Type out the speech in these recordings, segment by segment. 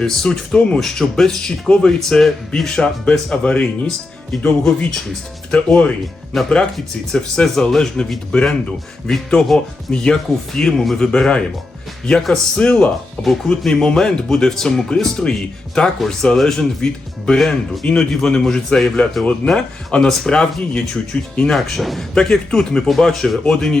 Е, Суть в тому, що безщітковий це більша безаварійність і довговічність в теорії. На практиці це все залежно від бренду, від того, яку фірму ми вибираємо. Яка сила або крутний момент буде в цьому пристрої, також залежить від бренду. Іноді вони можуть заявляти одне, а насправді є чуть-чуть інакше. Так як тут ми побачили, один і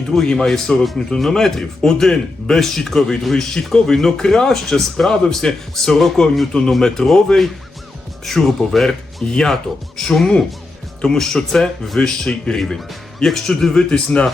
другий має 40 ньютонометрів, один безщітковий, другий щітковий, но краще справився 40-ньютонометровий шуруповерт Ято. Чому? Тому що це вищий рівень. Якщо дивитись на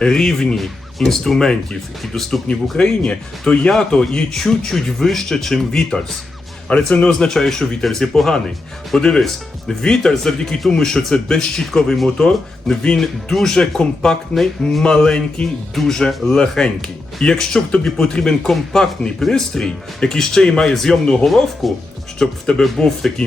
рівні інструментів, які доступні в Україні, то Ято є чуть-чуть вище, ніж Вітальс. Але це не означає, що Вітальс є поганий. Подивись, Вітальс завдяки тому, що це безщітковий мотор, він дуже компактний, маленький, дуже легенький. І якщо б тобі потрібен компактний пристрій, який ще й має зйомну головку, щоб в тебе був такий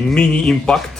міні-імпакт,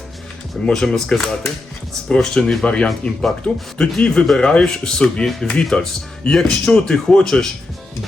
можемо сказати, спрощений варіант імпакту, тоді вибираєш собі Vitals. Якщо ти хочеш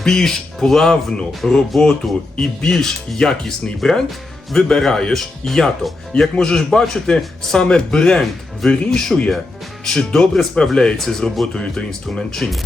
більш плавну роботу і більш якісний бренд, вибираєш Ято. Як можеш бачити, саме бренд вирішує, чи добре справляється з роботою той інструмент чи ні.